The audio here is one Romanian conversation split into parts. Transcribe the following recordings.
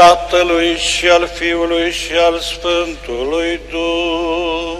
În numele Tatălui și al Fiului și al Sfântului Duh.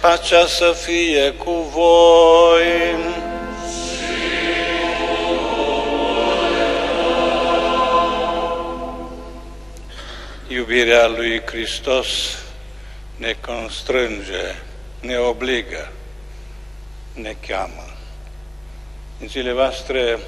Pacea să fie cu voi. Iubirea lui Hristos ne constrânge, ne obligă, ne cheamă. În zilele voastre,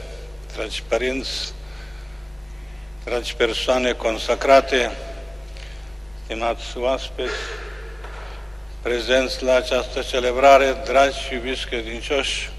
dragi părinți, dragi persoane consacrate, stimați oaspeți, prezenți la această celebrare, dragi și iubiți credincioși,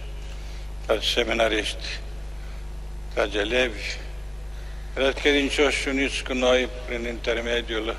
dragi seminariști, dragi elevi, dragi credincioși uniți cu noi prin intermediul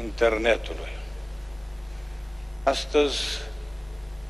internetului. Astăzi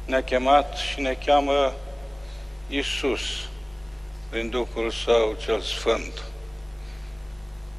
ne-a chemat și ne cheamă Iisus prin Duhul Său cel Sfânt,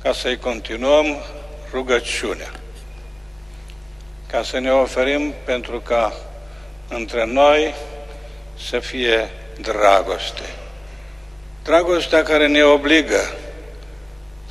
ca să-i continuăm rugăciunea, ca să ne oferim pentru ca între noi să fie dragoste. Dragostea care ne obligă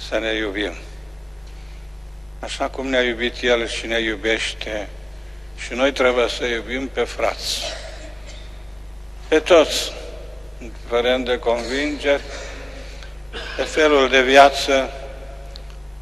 să ne iubim. Așa cum ne-a iubit El și ne iubește și noi trebuie să iubim pe frați, pe toți, indiferent de convingeri, pe felul de viață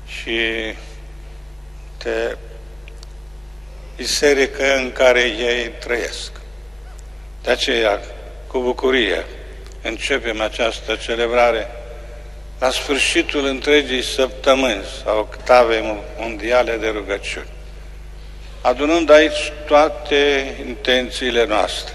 și de biserică în care ei trăiesc. De aceea, cu bucurie, începem această celebrare la sfârșitul întregii săptămâni sau octavei mondiale de rugăciuni, adunând aici toate intențiile noastre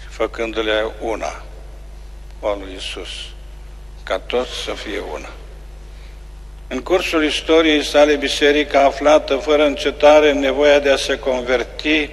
și făcându-le una cu al lui Isus, ca toți să fie una. În cursul istoriei sale, biserica aflată fără încetare nevoia de a se converti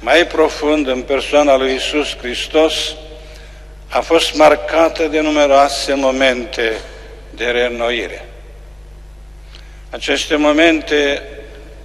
mai profund în persoana lui Isus Hristos, a fost marcată de numeroase momente de reînnoire. Aceste momente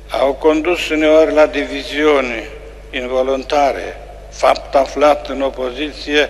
au condus uneori la diviziuni involuntare, fapt aflat în opoziție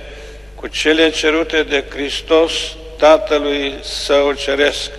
cu cele cerute de Hristos, Tatălui Său Ceresc,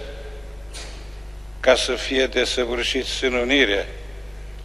ca să fie desăvârșiți în unire,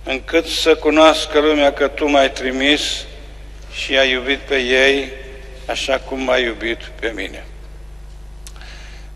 încât să cunoască lumea că Tu m-ai trimis și ai iubit pe ei așa cum m-ai iubit pe mine.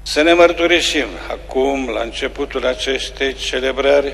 Să ne mărturisim acum, la începutul acestei celebrări,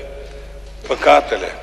păcatele,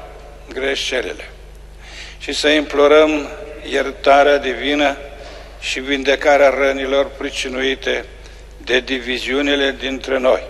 greșelile și să implorăm iertarea divină și vindecarea rănilor pricinuite de diviziunile dintre noi.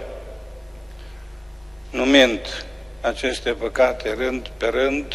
Numind aceste păcate rând pe rând,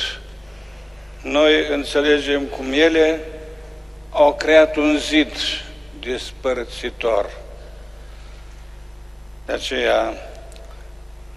noi înțelegem cum ele au creat un zid despărțitor. De aceea,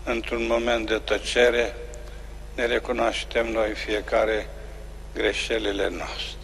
într-un moment de tăcere, ne recunoaștem noi fiecare greșelile noastre.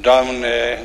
Doamne,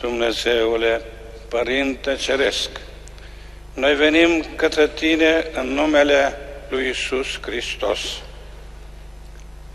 Dumnezeule, Părinte Ceresc, noi venim către Tine în numele lui Isus Hristos.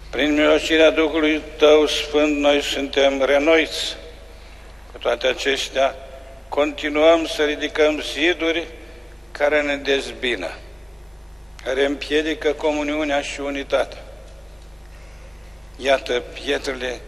Prin milosirea Duhului Tău Sfânt, noi suntem renoiți. Cu toate acestea, continuăm să ridicăm ziduri care ne dezbină, care împiedică comuniunea și unitatea. Iată pietrele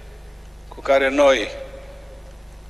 cu care noi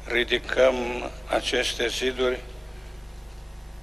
ridicăm aceste ziduri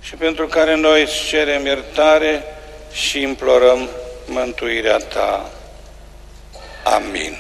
și pentru care noi îți cerem iertare și implorăm mântuirea Ta. Amin.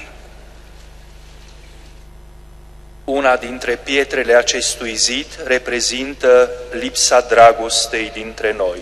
Una dintre pietrele acestui zid reprezintă lipsa dragostei dintre noi.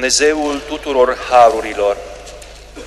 Dumnezeul tuturor harurilor,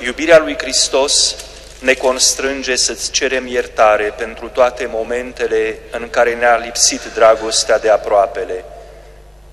iubirea lui Hristos ne constrânge să-ți cerem iertare pentru toate momentele în care ne-a lipsit dragostea de aproapele.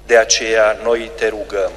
De aceea noi te rugăm.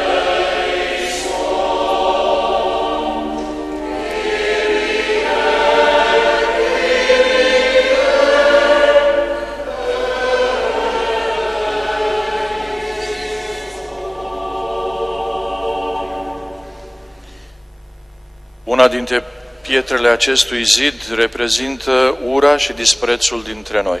Una dintre pietrele acestui zid reprezintă ura și disprețul dintre noi.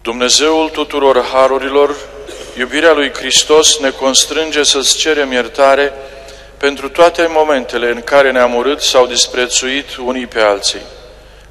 Dumnezeul tuturor harurilor, iubirea lui Hristos ne constrânge să-ți cerem iertare pentru toate momentele în care ne-am urât sau disprețuit unii pe alții.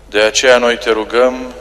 De aceea noi te rugăm,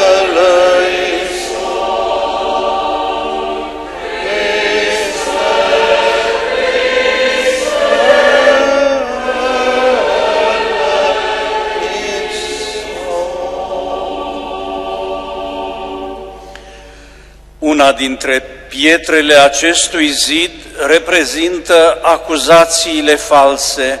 Una dintre pietrele acestui zid reprezintă acuzațiile false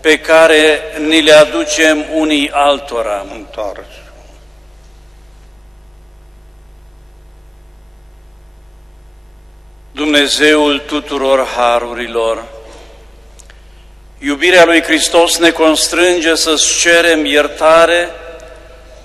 pe care ni le aducem unii altora. Întoarce. Dumnezeul tuturor harurilor, iubirea lui Hristos ne constrânge să-ți cerem iertare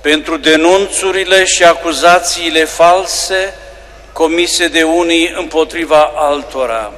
pentru denunțurile și acuzațiile false comise de unii împotriva altora.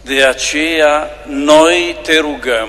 De aceea noi te rugăm.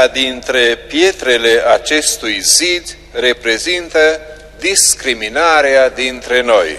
Una dintre pietrele acestui zid reprezintă discriminarea dintre noi.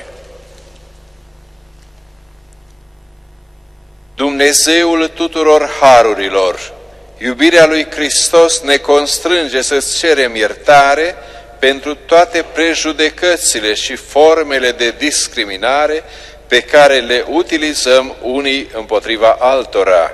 Dumnezeul tuturor harurilor, iubirea lui Hristos ne constrânge să-ți cerem iertare pentru toate prejudecățile și formele de discriminare pe care le utilizăm unii împotriva altora.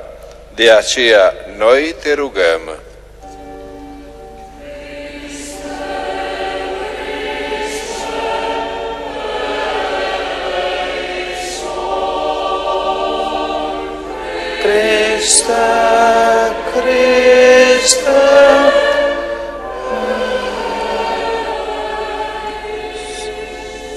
De aceea noi te rugăm.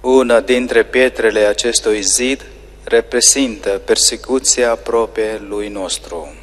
Una dintre pietrele acestui zid reprezintă persecuția apropie lui nostru.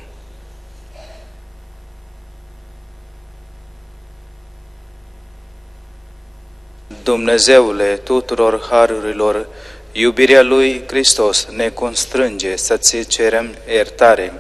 Dumnezeule tuturor harurilor, iubirea lui Hristos ne constrânge să-ți cerem iertare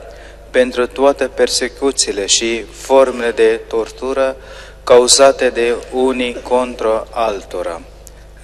pentru toate persecuțiile și formele de tortură cauzate de unii contra altora.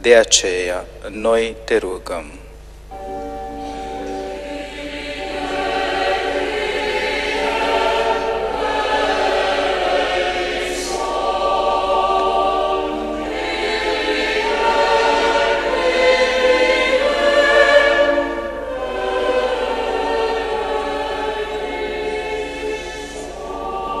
De aceea, noi te rugăm.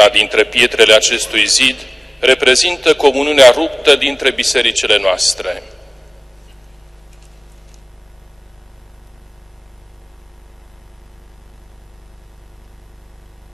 Una dintre pietrele acestui zid reprezintă comuniunea ruptă dintre bisericile noastre.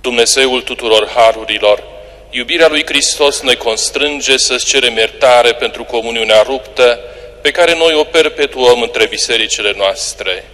Dumnezeul tuturor harurilor, iubirea lui Hristos ne constrânge să-ți cerem iertare pentru comuniunea ruptă pe care noi o perpetuăm între bisericile noastre.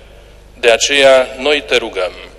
De aceea noi te rugăm.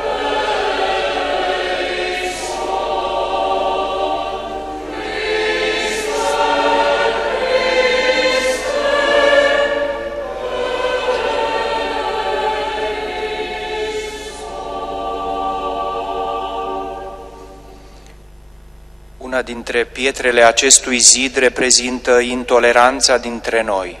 Una dintre pietrele acestui zid reprezintă intoleranța dintre noi.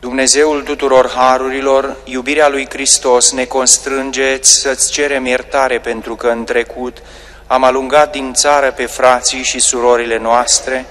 Dumnezeul tuturor harurilor, iubirea lui Hristos ne constrânge să-ți cerem iertare pentru că în trecut am alungat din țară pe frații și surorile noastre,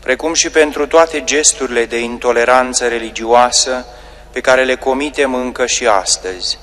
precum și pentru toate gesturile de intoleranță religioasă pe care le comitem încă și astăzi.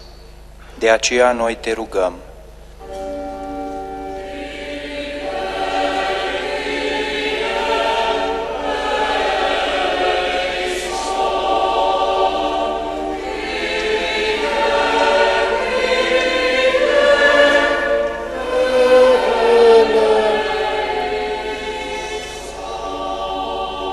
De aceea noi te rugăm.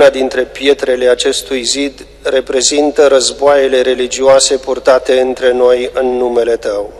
Una dintre pietrele acestui zid reprezintă războaiele religioase purtate între noi în numele Tău.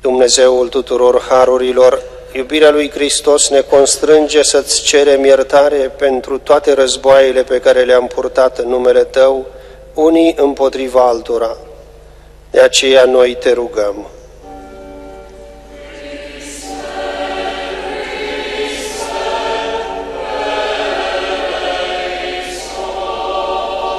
Dumnezeul tuturor harurilor, iubirea lui Hristos ne constrânge să-ți cerem iertare pentru toate războaiele pe care le-am purtat în numele Tău, unii împotriva altora. De aceea noi te rugăm.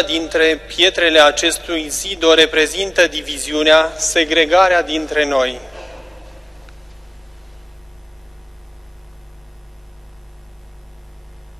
Una dintre pietrele acestui zid o reprezintă diviziunea, segregarea dintre noi.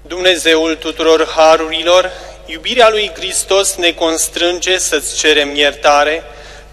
Dumnezeul tuturor harurilor, iubirea lui Hristos ne constrânge să-ți cerem iertare,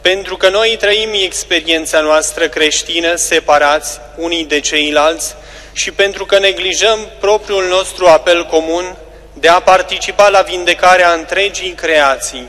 pentru că noi trăim experiența noastră creștină separați unii de ceilalți și pentru că neglijăm propriul nostru apel comun de a participa la vindecarea întregii creații.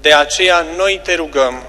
De aceea noi te rugăm.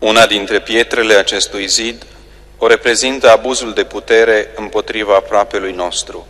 Una dintre pietrele acestui zid o reprezintă abuzul de putere împotriva aproapelui nostru.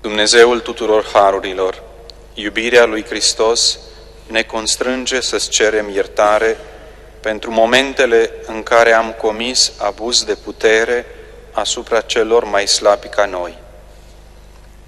Dumnezeul tuturor harurilor, iubirea lui Hristos ne constrânge să-ți cerem iertare pentru momentele în care am comis abuz de putere asupra celor mai slabi ca noi.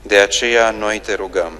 De aceea noi te rugăm.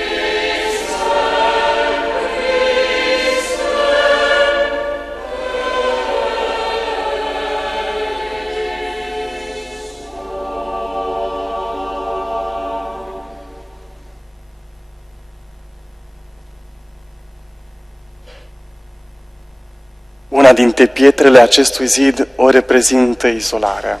Dintre pietrele acestui zid o reprezintă izolarea.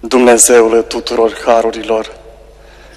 Dumnezeule tuturor harurilor,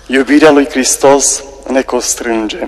iubirea lui Hristos ne constrânge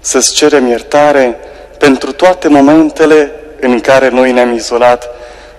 să-ți cerem iertare pentru toate momentele în care noi ne-am izolat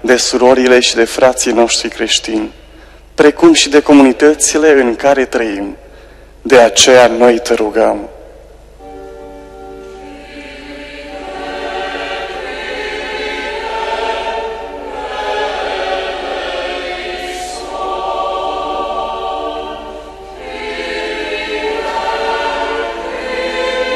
de surorile și de frații noștri creștini, precum și de comunitățile în care trăim. De aceea noi te rugăm.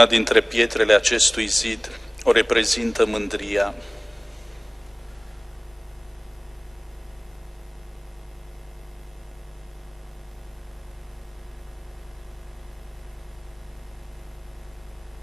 Una dintre pietrele acestui zid o reprezintă mândria.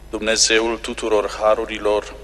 Dumnezeul tuturor harurilor,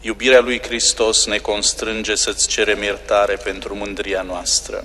iubirea lui Hristos ne constrânge să-ți cerem iertare pentru mândria noastră.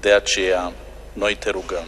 De aceea, noi te rugăm.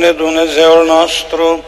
Doamne Dumnezeul nostru,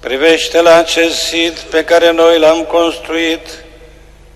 privește la acest zid pe care noi l-am construit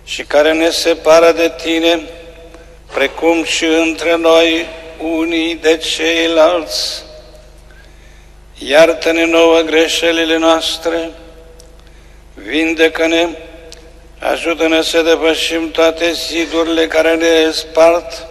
și care ne separă de Tine, precum și între noi unii de ceilalți. Iartă-ne nouă greșelile noastre, vindecă-ne, Ajută-ne să depășim toate zidurile care ne spart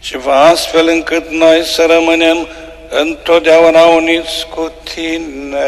și va astfel încât noi să rămânem întotdeauna uniți cu Tine.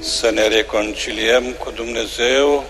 Să ne reconciliem cu Dumnezeu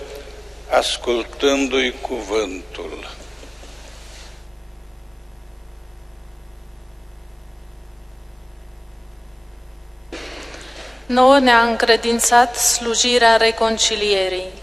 ascultându-i cuvântul. Nouă ne-a încredințat slujirea reconcilierii.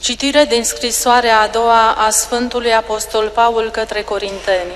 Citire din scrisoarea a doua a Sfântului Apostol Paul către Corinteni.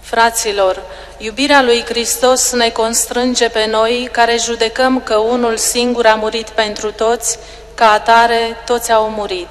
Fraților, iubirea lui Hristos ne constrânge pe noi care judecăm că unul singur a murit pentru toți, ca atare toți au murit.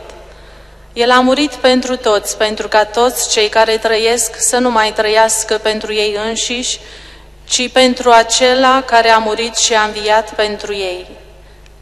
El a murit pentru toți, pentru ca toți cei care trăiesc să nu mai trăiască pentru ei înșiși, ci pentru acela care a murit și a înviat pentru ei.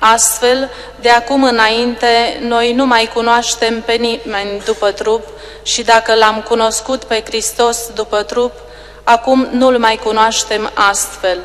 Astfel, de acum înainte, noi nu mai cunoaștem pe nimeni după trup și dacă l-am cunoscut pe Hristos după trup, acum nu-l mai cunoaștem astfel.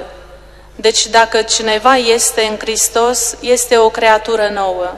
Deci dacă cineva este în Hristos, este o creatură nouă.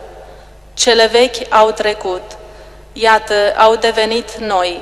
Cele vechi au trecut, iată, au devenit noi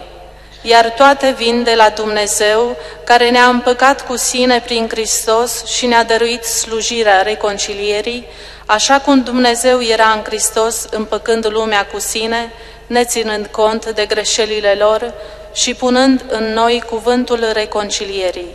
iar toate vin de la Dumnezeu, care ne-a împăcat cu sine prin Hristos și ne-a dăruit slujirea reconcilierii, așa cum Dumnezeu era în Hristos împăcând lumea cu sine, neținând cont de greșelile lor și punând în noi cuvântul reconcilierii.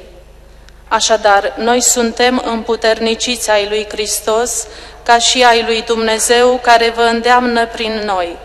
Așadar, noi suntem împuterniciți ai lui Hristos, ca și ai lui Dumnezeu care vă îndeamnă prin noi.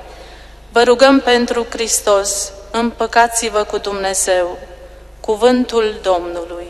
Vă rugăm pentru Hristos, împăcați-vă cu Dumnezeu. Cuvântul Domnului.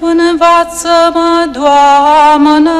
Învață-mă, Doamne,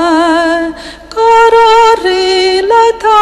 cărările tale.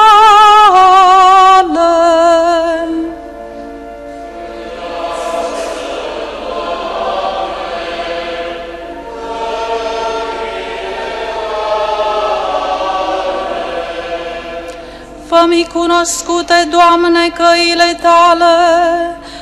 Fă-mi cunoscute, Doamne, căile Tale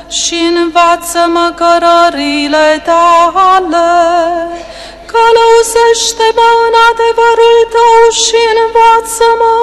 și învață-mă cărările Tale. Călăuzește-mă în adevărul Tău și învață-mă,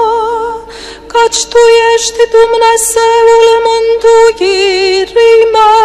căci Tu ești Dumnezeul mântuirii mele.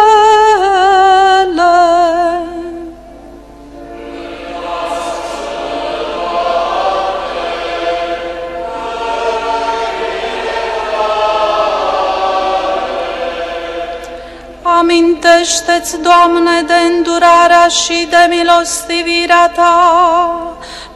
Amintește-ți, Doamne, de îndurarea și de milostivirea Ta,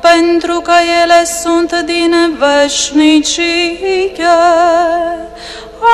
pentru că ele sunt din veșnicie.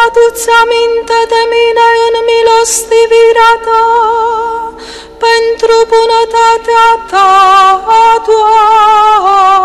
Adu-ți aminte de mine în milostivirea Ta, pentru bunătatea Ta, Doamne.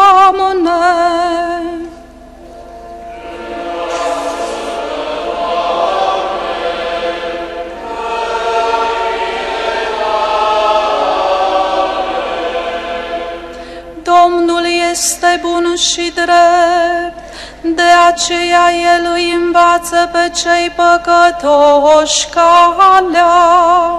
Cei păcătoși calea,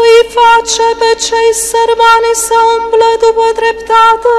îi face pe cei sărmani să umblă după dreptate,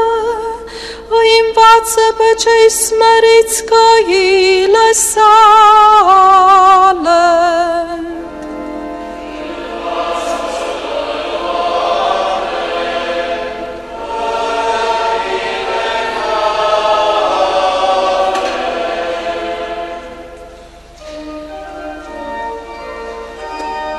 îi învață pe cei smeriți căile sale.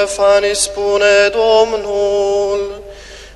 Lăsa orfani, spune Domnul,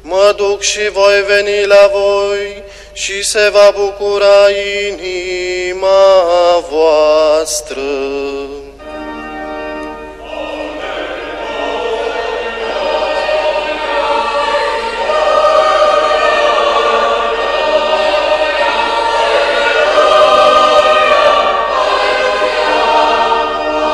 mă duc și voi veni la voi și se va bucura inima voastră.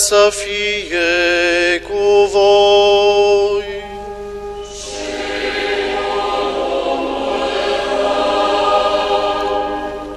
Să fie cu voi.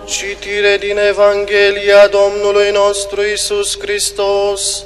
Citire din Evanghelia Domnului nostru Isus Hristos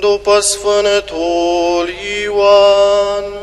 după Sfânătul Ioan.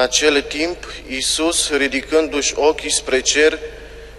Acel timp, Iisus, ridicându-și ochii spre cer,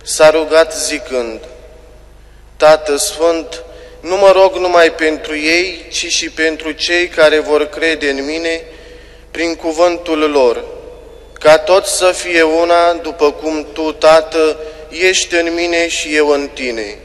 s-a rugat zicând, Tată Sfânt, nu mă rog numai pentru ei, ci și pentru cei care vor crede în mine prin cuvântul lor, ca toți să fie una, după cum Tu, Tată, ești în mine și eu în Tine,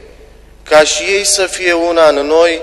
ca și ei să fie una în noi,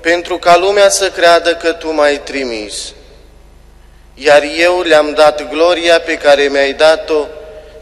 pentru ca lumea să creadă că Tu m-ai trimis iar eu le-am dat gloria pe care mi-ai dat-o,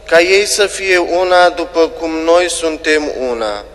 ca ei să fie una după cum noi suntem una,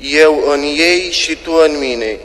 eu în ei și tu în mine,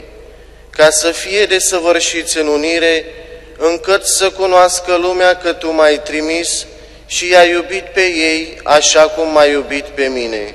ca să fie desăvârșiți în unire, încât să cunoască lumea că tu m-ai trimis și i-ai iubit pe ei așa cum m-ai iubit pe mine.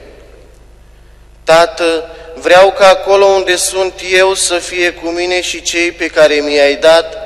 Tată, vreau ca acolo unde sunt eu să fie cu mine și cei pe care mi-ai dat,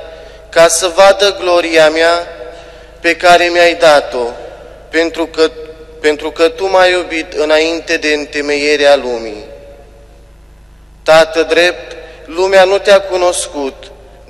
ca să vadă gloria mea pe care mi-ai dat-o, pentru că, pentru că Tu m-ai iubit înainte de întemeierea lumii. Tată drept, lumea nu te-a cunoscut,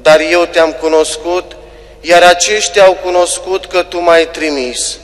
dar eu te-am cunoscut, iar aceștia au cunoscut că Tu m-ai trimis.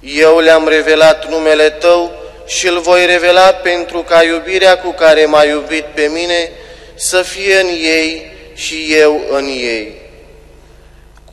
Eu le-am revelat numele Tău și îl voi revela pentru ca iubirea cu care m-ai iubit pe mine să fie în ei și eu în ei.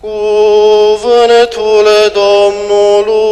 Cuvântul Domnului.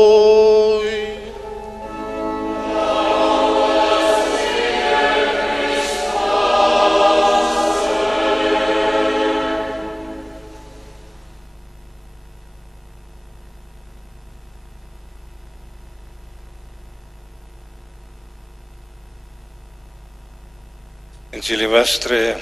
În zilele voastre,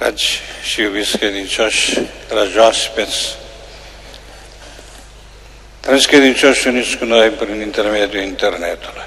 dragi și iubiți credincioși, dragi oaspeți, dragi credincioși uniți cu noi prin intermediul internetului.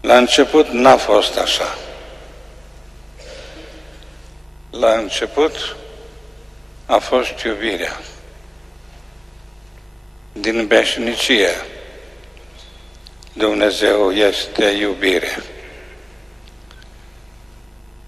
La început n-a fost așa. La început a fost iubirea. Din veșnicie Dumnezeu este iubire.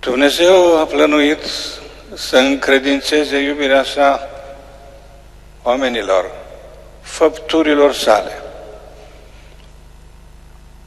Dumnezeu a plănuit să încredințeze iubirea sa oamenilor, făpturilor sale,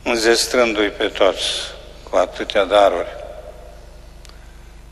înzestrându-i pe toți cu atâtea daruri,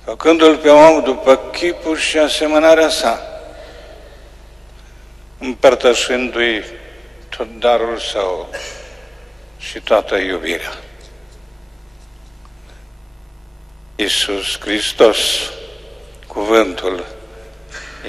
făcându-l pe om după chipul și asemănarea sa, împărtășindu-i tot darul său și toată iubirea. Iisus Hristos, cuvântul,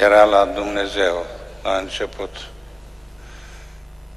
era la Dumnezeu la început.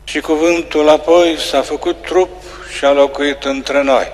Și cuvântul apoi s-a făcut trup și a locuit între noi.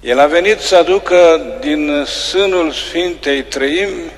El a venit să aducă din sânul Sfintei Trăimi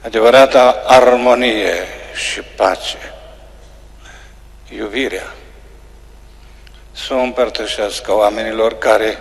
adevărata armonie și pace, iubirea, să o împărtășească oamenilor care,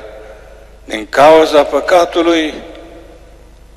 din cauza păcatului,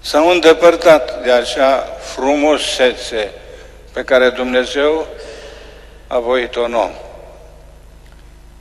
s-au îndepărtat de acea frumusețe pe care Dumnezeu a voit-o în om.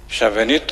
Și a venit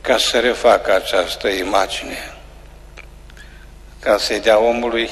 ca să refacă această imagine, ca să-i dea omului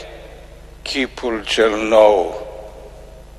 chipul cel nou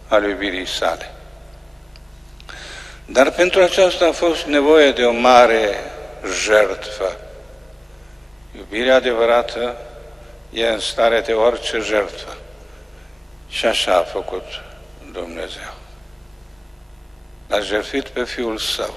al iubirii sale. Dar pentru aceasta a fost nevoie de o mare jertfă. Iubirea adevărată e în stare de orice jertfă. Și așa a făcut Dumnezeu. L-a jertfit pe Fiul Său,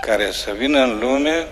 care să vină în lume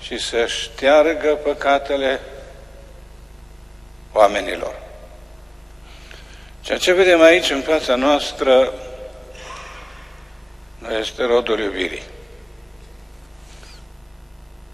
și să șteargă păcatele oamenilor. Ceea ce vedem aici în fața noastră nu este rodul iubirii.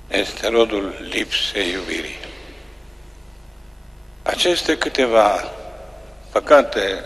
Este rodul lipsei iubirii. Aceste câteva păcate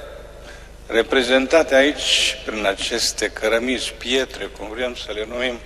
reprezentate aici prin aceste cărămizi, pietre, cum vrem să le numim,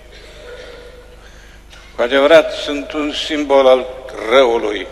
cu adevărat sunt un simbol al răului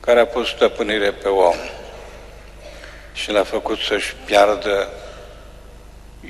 care a pus stăpânire pe om și l-a făcut să-și piardă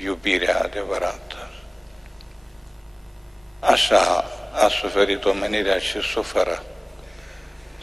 iubirea adevărată. Așa a suferit omenirea și suferă.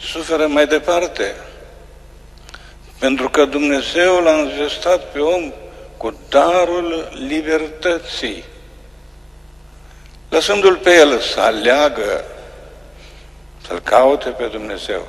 Suferă mai departe, pentru că Dumnezeu l-a înzestat pe om cu darul libertății, lăsându-l pe el să aleagă, să-L caute pe Dumnezeu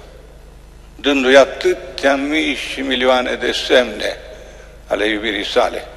dându-i atâtea mii și milioane de semne ale iubirii sale.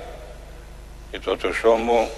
Și totuși omul,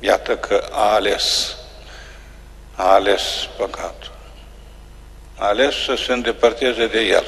iată că a ales, a ales păcatul. A ales să se îndepărteze de el.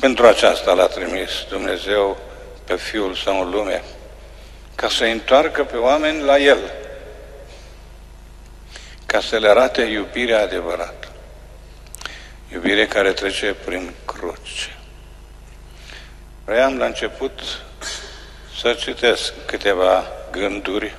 Pentru aceasta l-a trimis Dumnezeu pe Fiul Său în lume, ca să întoarcă pe oameni la El, ca să le arate iubirea adevărată. Iubire care trece prin cruce. Vreau la început să citesc câteva gânduri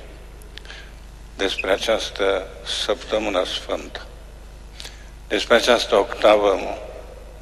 despre această săptămână sfântă, despre această octavă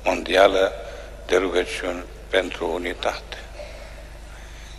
mondială de rugăciuni pentru unitate.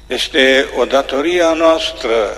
Este o datorie a noastră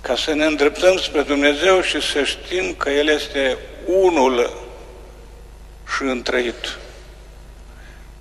ca să ne îndreptăm spre Dumnezeu și să știm că El este unul și întrăit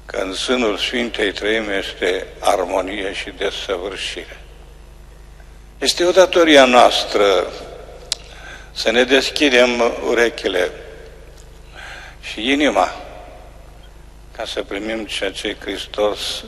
că în sânul Sfintei Trăim este armonie și desăvârșire. Este o datoria noastră să ne deschidem urechile și inima ca să primim ceea ce Hristos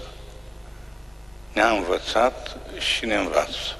ne-a învățat și ne învață.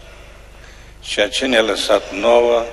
Ceea ce ne-a lăsat nouă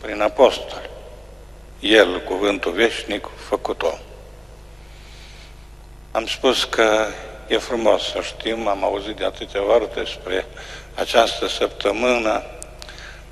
prin apostoli. El, cuvântul veșnic, făcut om. Am spus că e frumos să știm, am auzit de atâtea ori despre această săptămână,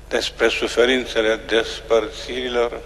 despre suferințele despărțirilor,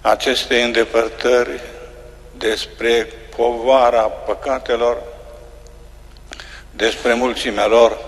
aceste îndepărtări, despre povara păcatelor, despre mulțimea lor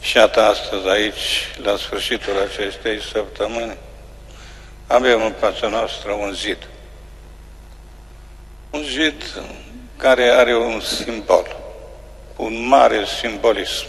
și atât astăzi aici, la sfârșitul acestei săptămâni, avem în fața noastră un zid. Un zid care are un simbol, un mare simbolism.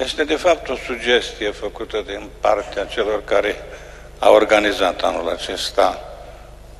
Este de fapt o sugestie făcută din partea celor care au organizat anul acesta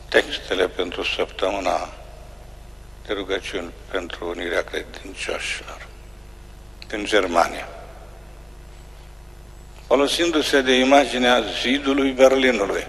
textele pentru săptămâna de rugăciuni pentru unirea credincioșilor din Germania folosindu-se de imaginea zidului Berlinului.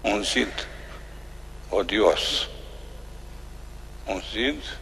Un zid odios. Un zid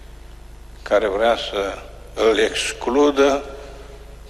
care vrea să îl excludă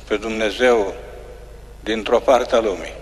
pe Dumnezeu dintr-o parte a lumii.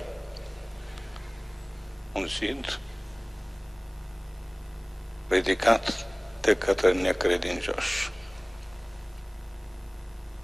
Un zid ridicat de către necredincioși.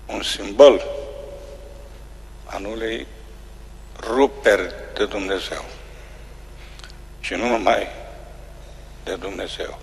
Un simbol anulei ruperi de Dumnezeu. Și nu numai de Dumnezeu.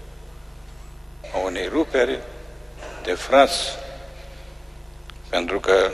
A unei ruperi de frați, pentru că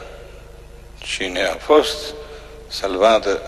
cine a fost să-l vadă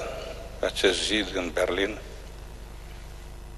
pe acest zid în Berlin,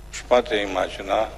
și poate imagina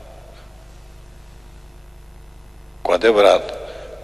cu adevărat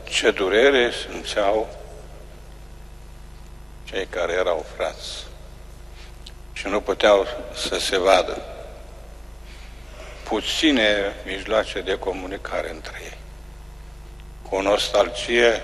ce durere simțeau cei care erau frați și nu puteau să se vadă puține mijloace de comunicare între ei. Cu o nostalgie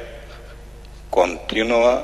continuă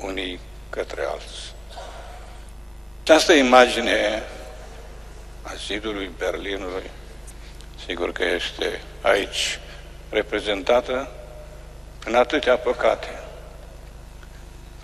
unii către alții. Această imagine a zidului Berlinului, sigur că este aici reprezentată în atâtea păcate,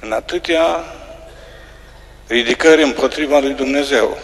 în atâtea ridicări împotriva lui Dumnezeu,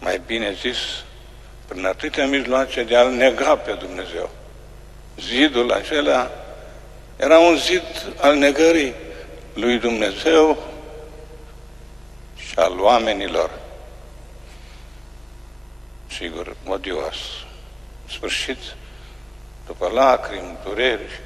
mai bine zis, prin atâtea mijloace de a-L nega pe Dumnezeu. Zidul acela era un zid al negării lui Dumnezeu și al oamenilor. Sigur, modios. Sfârșit, după lacrimi, dureri,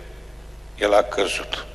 el a căzut.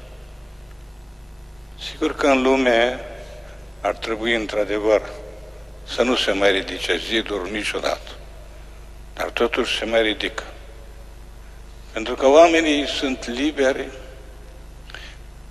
Sigur că în lume ar trebui într-adevăr să nu se mai ridice ziduri niciodată. Dar totuși se mai ridică. Pentru că oamenii sunt liberi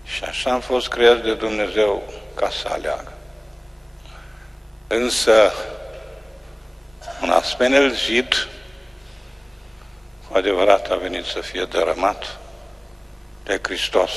și așa am fost creați de Dumnezeu ca să aleagă. Însă, un asemenea zid, cu adevărat a venit să fie dărâmat de Hristos.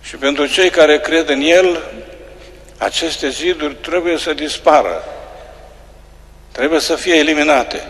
Și pentru cei care cred în El, aceste ziduri trebuie să dispară, trebuie să fie eliminate,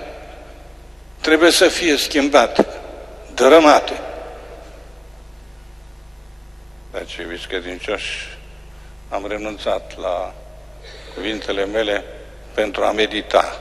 trebuie să fie schimbate, dărâmate. Deci, iubiți credincioși, am renunțat la cuvintele mele pentru a medita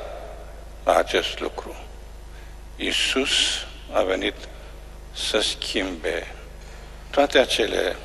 la acest lucru. Iisus a venit să schimbe toate acele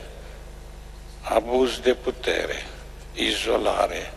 abuz de putere, izolare,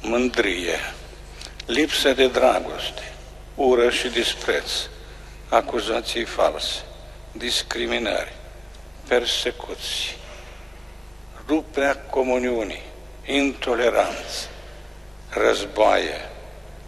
mândrie, lipsă de dragoste, ură și dispreț, acuzații false, discriminări, persecuții, ruperea comuniunii, intoleranță, războaie,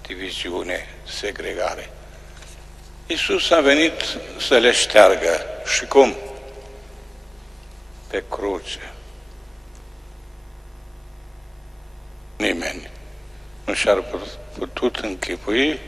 diviziune, segregare. Iisus a venit să le șteargă. Și cum? Pe cruce. Nimeni nu și-ar putut închipui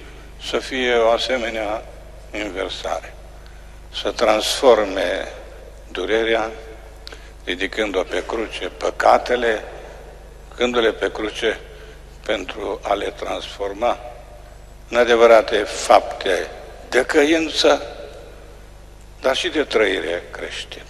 să fie o asemenea inversare. Să transforme durerea, ridicând-o pe cruce, păcatele, cându-le pe cruce pentru a le transforma în adevărate fapte de căință, dar și de trăire creștină.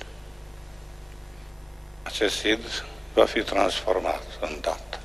Acest sid va fi transformat îndată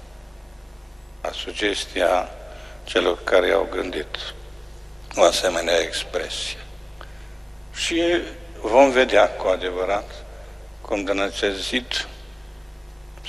la sugestia celor care au gândit o asemenea expresie. Și vom vedea cu adevărat cum din acest zid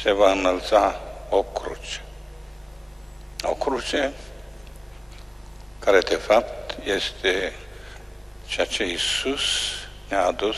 se va înălța o cruce. O cruce care de fapt este ceea ce Iisus ne-a adus,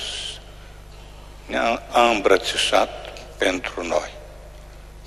ne-a îmbrățișat pentru noi.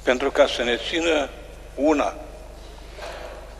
Pentru ca să ne țină una,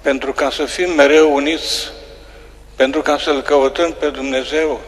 pentru ca să fim mereu uniți, pentru ca să-L căutăm pe Dumnezeu,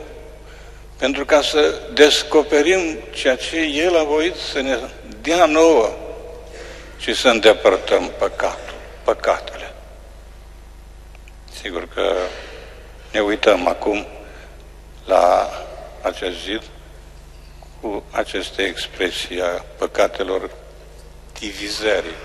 pentru ca să descoperim ceea ce El a voit să ne dea nouă și să îndepărtăm păcatul, păcatele. Sigur că ne uităm acum la acest zid cu aceste expresii a păcatelor divizării,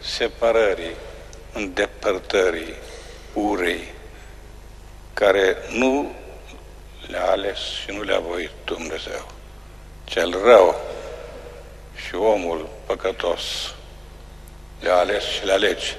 separării, îndepărtării, urei, care nu le-a ales și nu le-a voit Dumnezeu. Cel rău și omul păcătos le-a ales și le alege.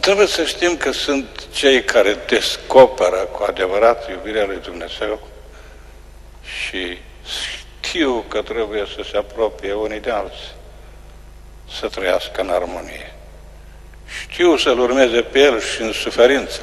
Trebuie să știm că sunt cei care descoperă cu adevărat iubirea lui Dumnezeu și știu că trebuie să se apropie unii de alții, să trăiască în armonie. Știu să-L urmeze pe El și în suferință.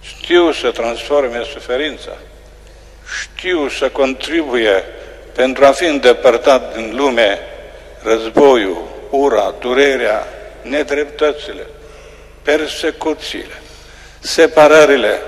Știu să transforme suferința. Știu să contribuie pentru a fi îndepărtat din lume războiul, ura, durerea, nedreptățile, persecuțiile, separările.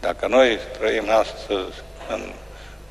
Dacă noi trăim astăzi în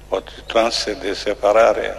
o situație de separare,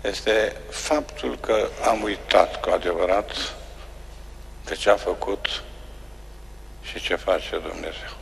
este faptul că am uitat cu adevărat de ce a făcut și ce face Dumnezeu.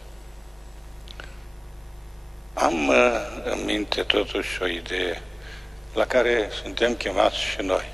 Am uh, în minte totuși o idee la care suntem chemați și noi.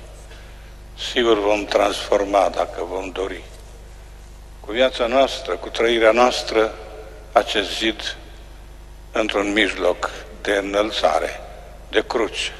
Sigur vom transforma dacă vom dori. Cu viața noastră, cu trăirea noastră, acest zid într-un mijloc de înălțare, de cruce,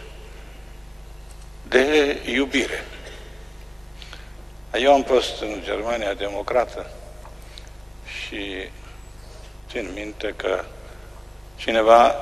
de iubire. Eu am fost în Germania democrată și țin minte că cineva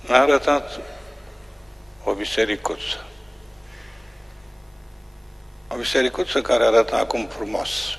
mi-a arătat o bisericuță. O bisericuță care arăta acum frumos,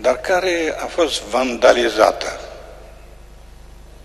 dar care a fost vandalizată,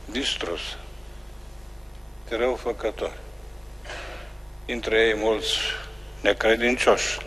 distrusă de răufăcători. Între ei mulți necredincioși,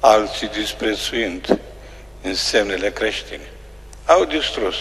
alții disprețuind însemnele creștine. Au distrus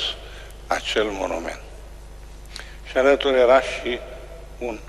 acel monument. Și alături era și un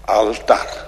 altar.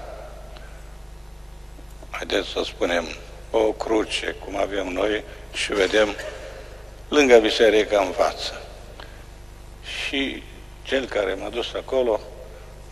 Haideți să spunem o cruce, cum avem noi, și vedem lângă biserică în față. Și cel care m-a dus acolo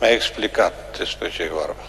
mi-a explicat despre ce vorba.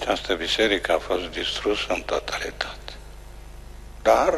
Această biserică a fost distrusă în totalitate. Dar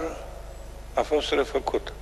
a fost refăcută.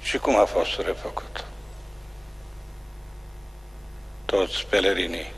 Și cum a fost refăcută? Toți pelerinii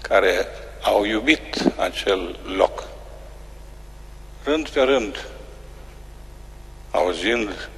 care au iubit acel loc, rând pe rând, auzind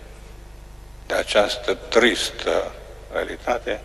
de această tristă realitate,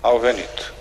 au venit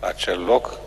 la acel loc,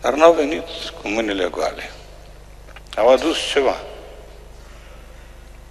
dar n-au venit cu mâinile goale. Au adus ceva.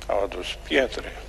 Au adus pietre,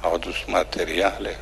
au adus materiale,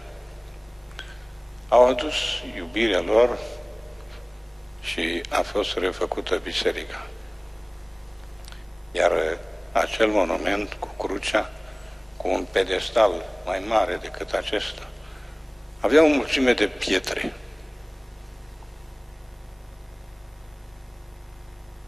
au adus iubirea lor și a fost refăcută biserica. Iar acel monument cu crucea, cu un pedestal mai mare decât acesta, avea o mulțime de pietre.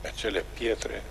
Pe acele pietre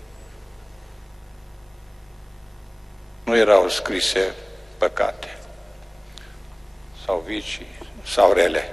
nu erau scrise păcate sau vicii sau rele,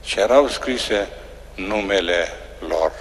ci erau scrise numele lor.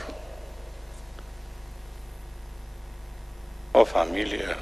O familie,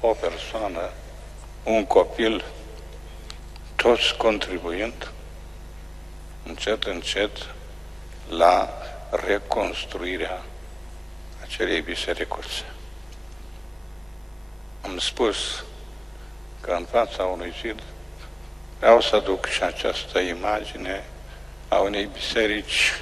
o persoană, un copil, toți contribuind încet, încet la reconstruirea acelei bisericuțe. Am spus că în fața unui zid vreau să duc și această imagine a unei biserici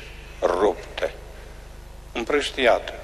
rupte, împrăștiate.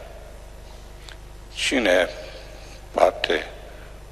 Cine poate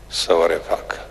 să o refacă?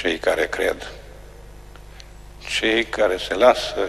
cei care cred, cei care se lasă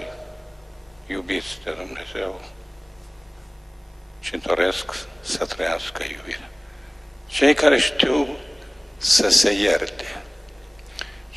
iubiți de Dumnezeu și doresc să trăiască iubirea. Cei care știu să se ierte,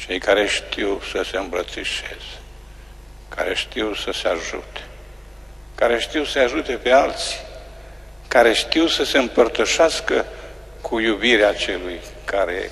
cei care știu să se îmbrățișeze, care știu să se ajute, care știu să ajute pe alții, care știu să se împărtășească cu iubirea celui care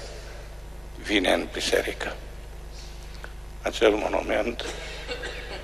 vine în biserică. Acel monument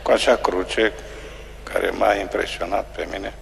cu acea cruce care m-a impresionat pe mine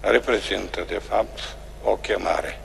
reprezintă, de fapt, o chemare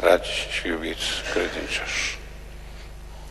dragi și iubiți credincioși.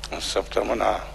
În săptămâna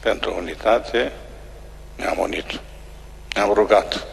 pentru unitate ne-am unit, ne-am rugat.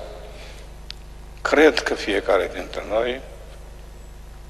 Cred că fiecare dintre noi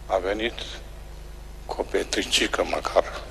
a venit cu o petricică măcar,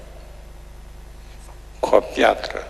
cu o piatră,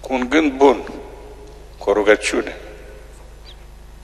cu un gând bun, cu o rugăciune,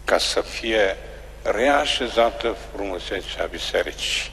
ca să fie reașezată frumusețea bisericii.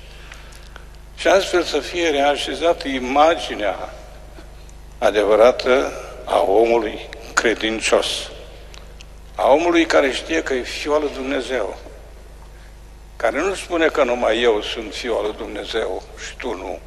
Și astfel să fie reașezată imaginea adevărată a omului credincios, a omului care știe că e Fiul al lui Dumnezeu, care nu spune că numai eu sunt Fiul al lui Dumnezeu și tu nu,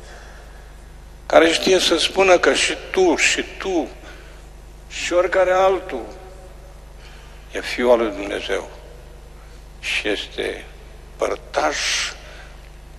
care știe să spună că și tu, și tu, și oricare altul e Fiul al lui Dumnezeu. Și este părtaș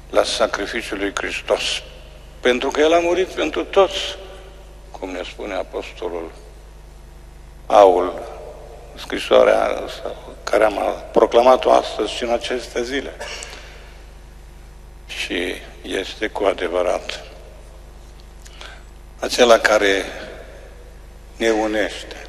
la sacrificiul lui Hristos. Pentru că El a murit pentru toți, cum ne spune Apostolul Aul, scrisoarea care am proclamat-o astăzi și în aceste zile. Și este cu adevărat acela care ne unește,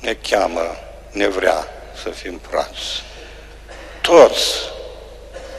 ne cheamă, ne vrea să fim frați. Toți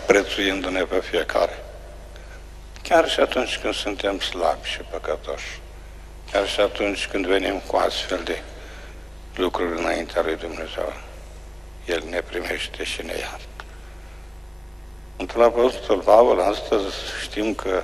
prețuindu-ne pe fiecare. Chiar și atunci când suntem slabi și păcătoși. Chiar și atunci când venim cu astfel de lucruri înaintea lui Dumnezeu. El ne primește și ne iartă. Într-un apostol Pavel, astăzi știm că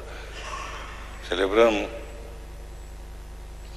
celebrăm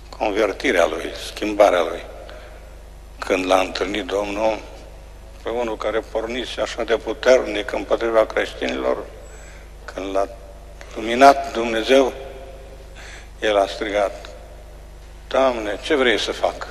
convertirea lui, schimbarea lui. Când l-a întâlnit Domnul, pe unul care pornise așa de puternic împotriva creștinilor, când l-a luminat Dumnezeu, el a strigat, Doamne, ce vrei să fac?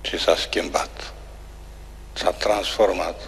Și s-a schimbat, s-a transformat.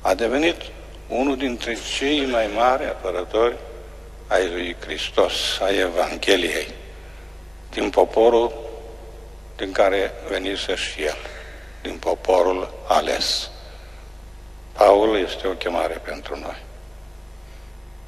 A devenit unul dintre cei mai mari apărători ai lui Hristos, ai Evangheliei, din poporul din care venise și el din poporul ales. Paul este o chemare pentru noi.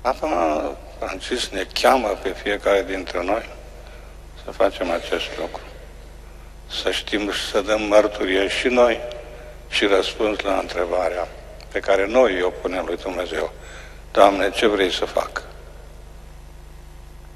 Papa Francis ne cheamă pe fiecare dintre noi să facem acest lucru. Să știm și să dăm mărturie și noi și răspuns la întrebarea pe care noi o punem lui Dumnezeu. Doamne, ce vrei să fac?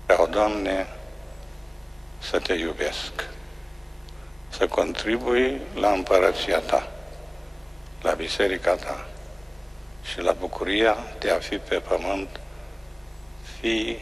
Vreau, Doamne, să te iubesc să contribui la împărăția ta, la biserica ta și la bucuria de a fi pe pământ fi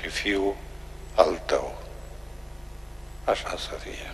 și fiu al tău. Așa să fie.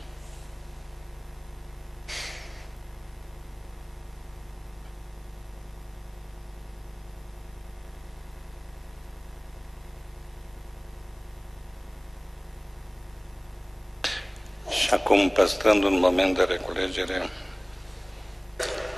Și acum, păstrând un moment de reculegere,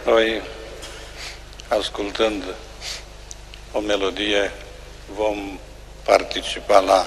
noi, ascultând o melodie, vom participa la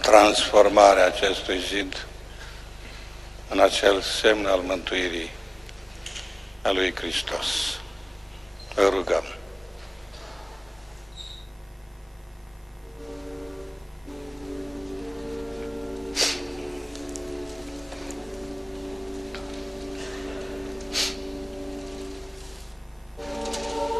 transformarea acestui zid în acel semn al mântuirii a lui Hristos. Îl rugăm.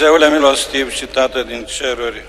Dumnezeule milostiv și Tată din ceruri,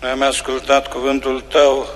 noi am ascultat cuvântul Tău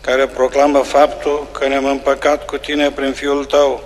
care proclamă faptul că ne-am împăcat cu Tine prin Fiul Tău,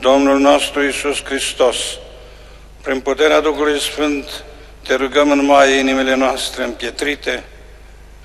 Domnul nostru Isus Hristos. Prin puterea Duhului Sfânt te rugăm în mai inimile noastre împietrite,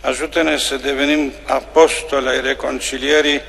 ajută-ne să devenim apostoli ai reconcilierii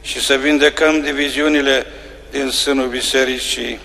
și să vindecăm diviziunile din sânul Bisericii,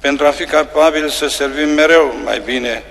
pentru a fi capabili să servim mereu mai bine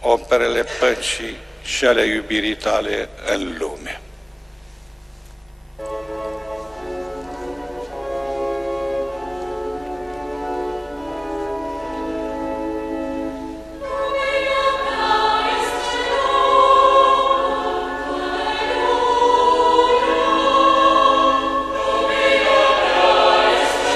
operele păcii și ale iubirii tale în lume.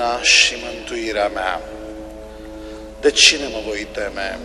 Este lumina și mântuirea mea. De cine mă voi teme?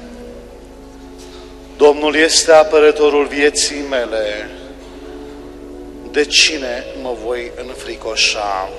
Domnul este apărătorul vieții mele. De cine mă voi înfricoșa?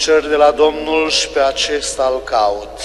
Cer de la Domnul și pe acesta îl caut.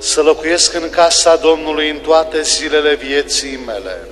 Să locuiesc în casa Domnului în toate zilele vieții mele,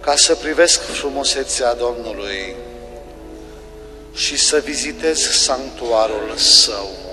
ca să privesc frumusețea Domnului și să vizitez sanctuarul Său.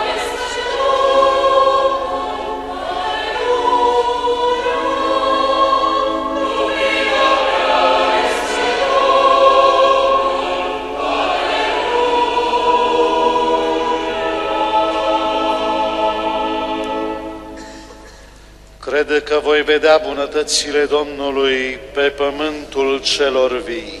Crede că voi vedea bunătățile Domnului pe pământul celor vii.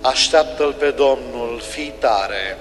Așteaptă-L pe Domnul, fii tare,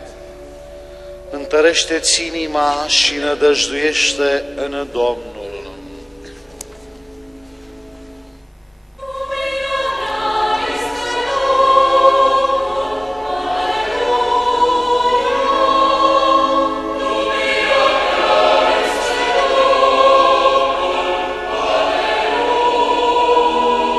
întărește-ți inima și nădăjduiește în Domnul.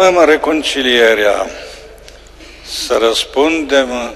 Proclamăm reconcilierea, să răspundem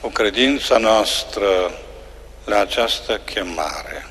cu credința noastră la această chemare.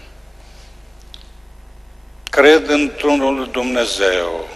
Cred într-unul Dumnezeu,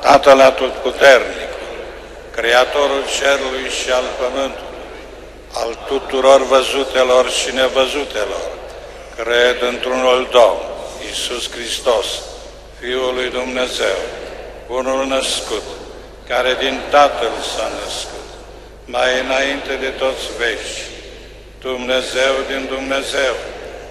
Tatăl Atotputernic, Creatorul Cerului și al Pământului, al tuturor văzutelor și nevăzutelor. Cred într-unul Domn, Iisus Hristos, Fiul lui Dumnezeu, unul născut, care din Tatăl s-a născut, mai înainte de toți vești, Dumnezeu din Dumnezeu,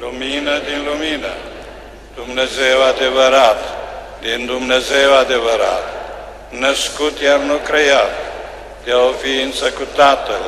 lumină din lumină, Dumnezeu adevărat, din Dumnezeu adevărat, născut iar nu creat, de o ființă cu Tatăl,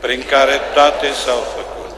prin care toate s-au făcut,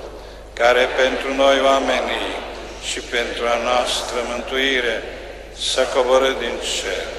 care pentru noi oamenii și pentru a noastră mântuire s-a coborât din cer,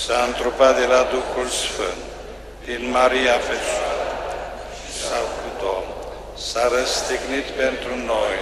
s-a întrupat de la Duhul Sfânt, din Maria Fecioară, s-a făcut om, s-a răstignit pentru noi,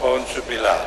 Ponciu Pilat,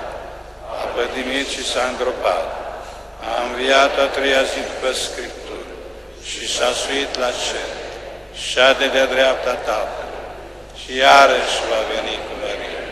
a pătimit și s-a îngropat, a înviat a treia zi după Scripturi și s-a suit la cer, șade de dreapta Tatălui și iarăși va veni cu mărie,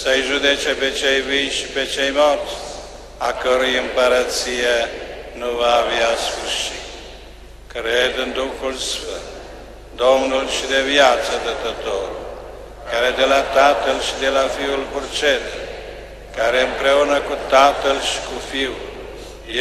să-i judece pe cei vii și pe cei morți, a cărui împărăție nu va avea sfârșit. Cred în Duhul Sfânt, Domnul și de viață dătătorul, care de la Tatăl și de la Fiul purcede, care împreună cu Tatăl și cu Fiul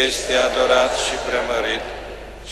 este adorat și premărit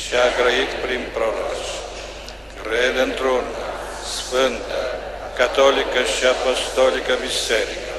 și a grăit prin proroși. Cred într-una, sfântă, catolică și apostolică biserică.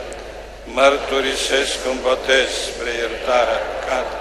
Mărturisesc un botez spre iertarea păcatelor.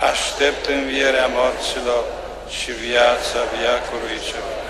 Aștept învierea morților și viața viacului celor.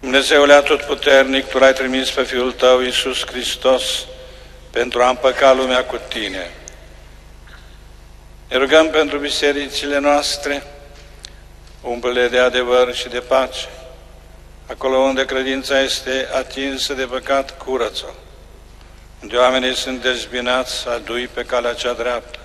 Dumnezeule Atotputernic, Tu l-ai trimis pe Fiul Tău, Iisus Hristos, pentru a împăca lumea cu Tine. Ne rugăm pentru bisericile noastre, umple de adevăr și de pace. Acolo unde credința este atinsă de păcat, curăță Unde oamenii sunt dezbinați, adui pe calea cea dreaptă.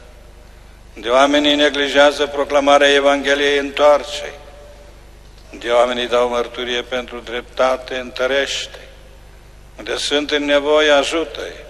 Unde oamenii neglijează proclamarea Evangheliei, întoarce Unde oamenii dau mărturie pentru dreptate, întărește Unde sunt în nevoie, ajută-i.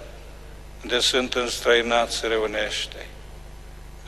Unde sunt înstrăinați, reunește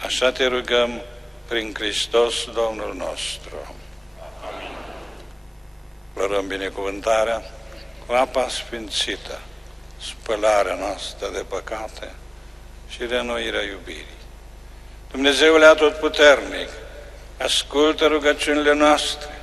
Așa te rugăm prin Hristos Domnul nostru. Amin. binecuvântarea cu apa sfințită, spălarea noastră de păcate și renoirea iubirii. Dumnezeule Atotputernic, ascultă rugăciunile noastre.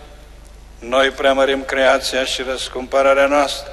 Noi preamărim creația și răscumpărarea noastră.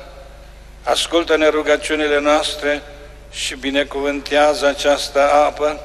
Ascultă-ne rugăciunile noastre și binecuvântează această apă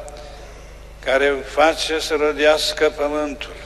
care face să rădească pământul,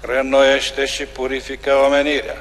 reînnoiește și purifică omenirea.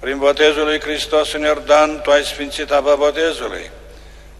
Prin botezul lui Hristos în Iordan, Tu ai sfințit apa botezului.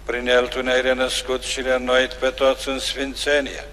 Prin el Tu ne-ai renăscut și reînnoit pe toți în sfințenie.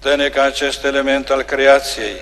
Dă-ne ca acest element al creației,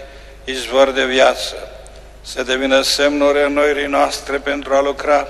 izvor de viață, să devină semnul reînnoirii noastre pentru a lucra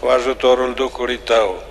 cu ajutorul Duhului Tău,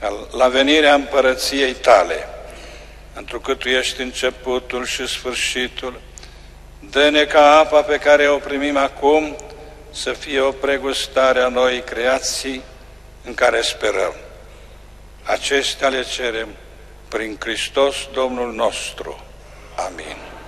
ca la venirea împărăției Tale, întrucât Tu ești începutul și sfârșitul, dă-ne ca apa pe care o primim acum să fie o pregustare a noi creații în care sperăm. Acestea le cerem prin Hristos Domnul nostru. Amin.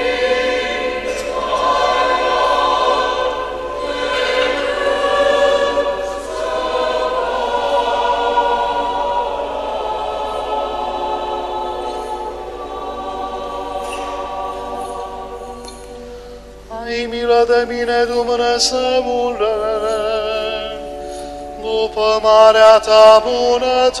تابونة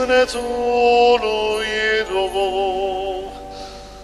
Sfântului Duh,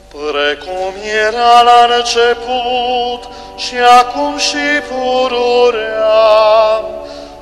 precum era la început și acum și pururea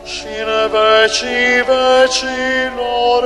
și în vecii vecilor.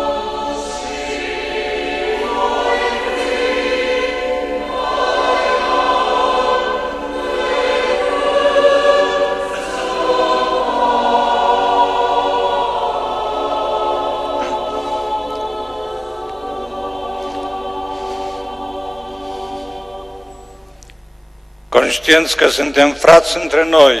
Conștienți că suntem frați între noi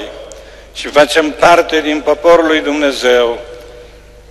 și facem parte din poporul lui Dumnezeu,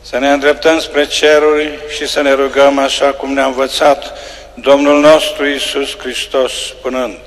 să ne îndreptăm spre ceruri și să ne rugăm așa cum ne-a învățat Domnul nostru Iisus Hristos, spunând,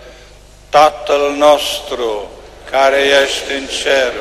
Tatăl nostru care ești în cer,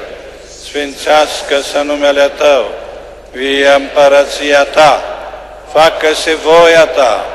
sfințească-să numele Tău, vie împărăția Ta, facă-se voia Ta,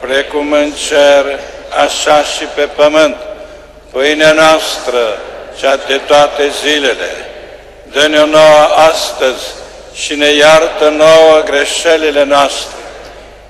precum în cer, așa și pe pământ. Pâinea noastră, cea de toate zilele, dă-ne nouă astăzi și ne iartă nouă greșelile noastre,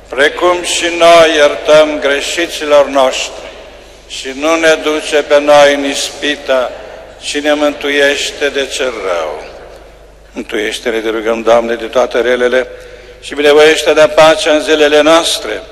precum și noi iertăm greșiților noștri și nu ne duce pe noi în ispită, ci ne mântuiește de cel rău. Mântuiește-ne, de rugăm, Doamne, de toate relele și binevoiește de pacea în zilele noastre,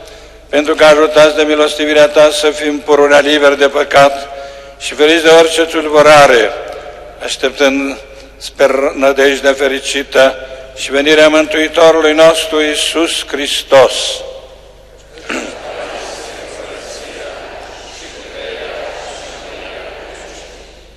pentru că ajutați de milostivirea Ta să fim pururea liber de păcat și feriți de orice tulburare, așteptând sper nădejdea fericită și venirea Mântuitorului nostru Iisus Hristos.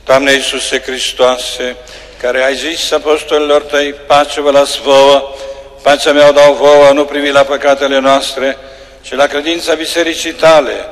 Doamne Iisuse Hristoase, care ai zis apostolilor tăi, pace vă las vouă, pacea mea o dau vouă, nu privi la păcatele noastre, și la credința bisericii tale,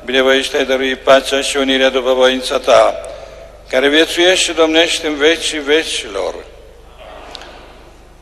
și binevoiește ai dărui pacea și unirea după voința ta, care viețuiește și domnește în vecii vecilor.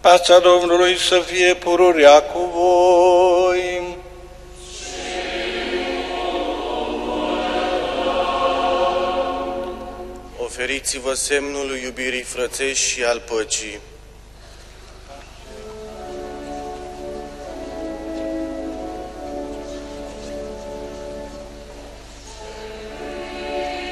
Pacea Domnului să fie pururea cu voi. Oferiți-vă semnul iubirii frățești și al păcii.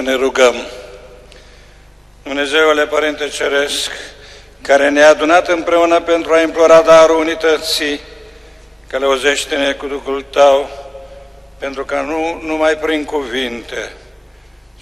Să ne rugăm. Dumnezeule Părinte Ceresc, care ne-a adunat împreună pentru a implora darul unității, călăuzește-ne cu Duhul Tău, pentru că nu numai prin cuvinte,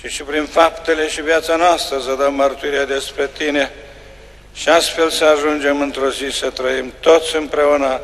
ci și prin faptele și viața noastră să dăm mărturie despre Tine și astfel să ajungem într-o zi să trăim toți împreună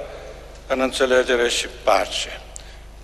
în înțelegere și pace.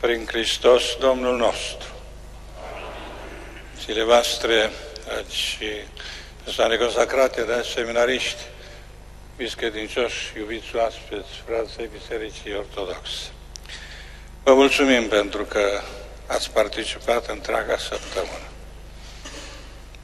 Prin Hristos Domnul nostru zile voastre, dragi persoane consacrate, dragi seminariști, iubiți credincioși, iubiți oaspeți, frații Bisericii Ortodoxe. Vă mulțumim pentru că ați participat întreaga săptămână,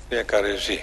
fiecare zi.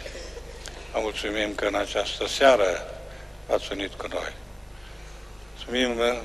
Vă mulțumim că în această seară v-ați unit cu noi. Mulțumim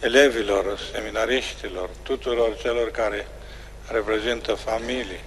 elevilor, seminariștilor, tuturor celor care reprezintă familii,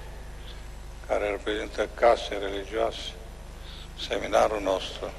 care reprezintă case religioase, seminarul nostru.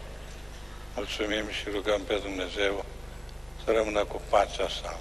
Mulțumim și rugăm pe Dumnezeu să rămână cu pacea sa.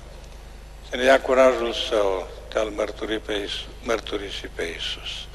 Să ne ia curajul său de a-L mărturi pe Iisus, mărturisi pe Iisus.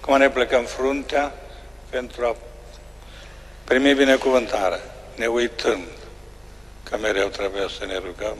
Acum ne plecăm fruntea pentru a primi binecuvântare, ne uitând că mereu trebuie să ne rugăm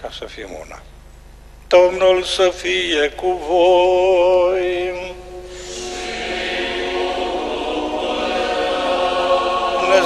ca să fim una. Domnul să fie cu voi!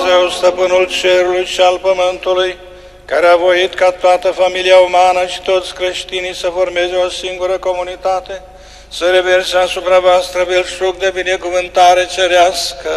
Dumnezeu, Stăpânul Cerului și al Pământului, care a voit ca toată familia umană și toți creștinii să formeze o singură comunitate, să reverse asupra voastră belșug de binecuvântare cerească.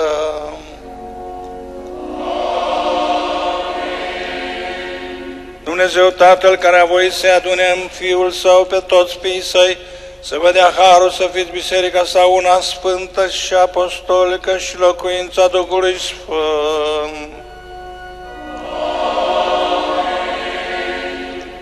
Dumnezeu Tatăl care a voit să adune în Fiul Său pe toți fiii Săi, să vă dea harul să fiți biserica sa una sfântă și apostolică și locuința Duhului Sfânt.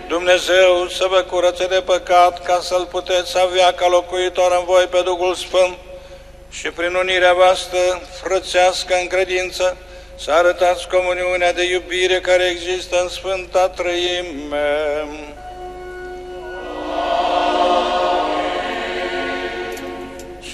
Dumnezeu să vă curățe de păcat ca să-L puteți avea ca locuitor în voi pe Duhul Sfânt și prin unirea voastră frățească în credință să arătați comuniunea de iubire care există în Sfânta Trăime.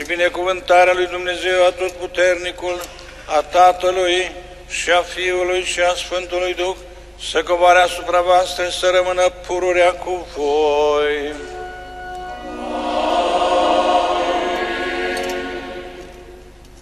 Binecuvântarea lui Dumnezeu Atotputernicul, a Tatălui și a Fiului și a Sfântului Duh, să coboare asupra voastră să rămână pururea cu voi.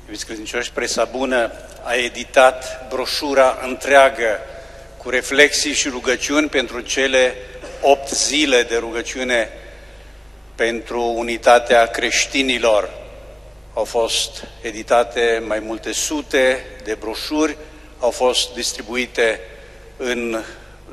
Iubiți credincioși, Presa Bună a editat broșura întreagă cu reflexii și rugăciuni pentru cele opt zile de rugăciune pentru unitatea creștinilor. Au fost editate mai multe sute de broșuri, au fost distribuite în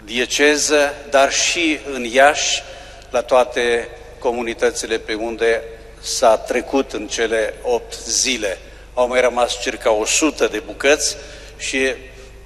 dieceză, dar și în Iași, la toate comunitățile pe unde s-a trecut în cele opt zile. Au mai rămas circa 100 de bucăți și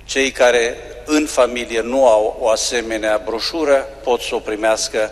cei care în familie nu au o asemenea broșură pot să o primească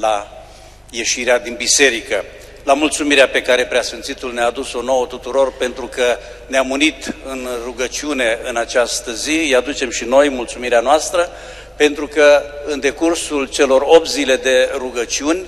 la ieșirea din biserică. La mulțumirea pe care Preasfințitul ne-a adus-o nouă tuturor pentru că ne-am unit în rugăciune în această zi, îi aducem și noi mulțumirea noastră, pentru că în decursul celor 8 zile de rugăciuni,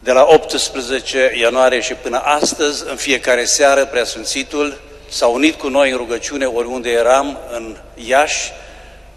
de la 18 ianuarie și până astăzi, în fiecare seară, Preasfințitul s-a unit cu noi în rugăciune oriunde eram, în Iași,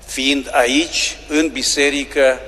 fiind aici, în biserică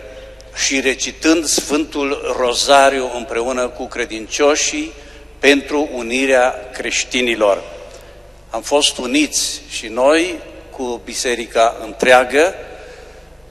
și recitând Sfântul Rozariu împreună cu credincioșii pentru unirea creștinilor. Am fost uniți și noi cu biserica întreagă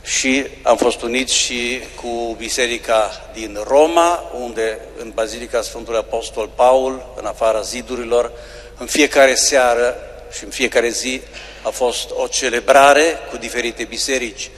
și am fost uniți și cu biserica din Roma, unde în Bazilica Sfântului Apostol Paul, în afara zidurilor, în fiecare seară și în fiecare zi a fost o celebrare cu diferite biserici,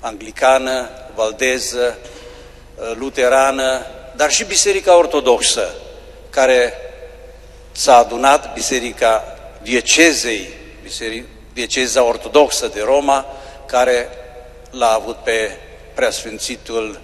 anglicană, valdeză, luterană, dar și Biserica Ortodoxă, care s-a adunat, Biserica Diecezei, Dieceza Ortodoxă de Roma, care l-a avut pe preasfințitul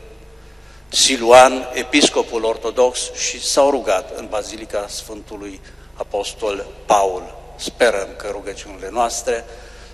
Siluan, episcopul ortodox, și s-au rugat în Bazilica Sfântului Apostol Paul. Sperăm că rugăciunile noastre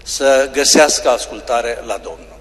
să găsească ascultare la Domnul.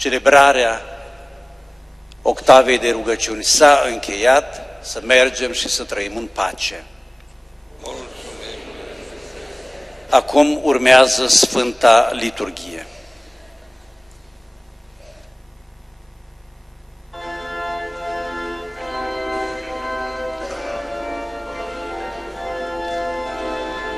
Celebrarea octavei de rugăciuni s-a încheiat, să mergem și să trăim în pace. Acum urmează Sfânta Liturghie.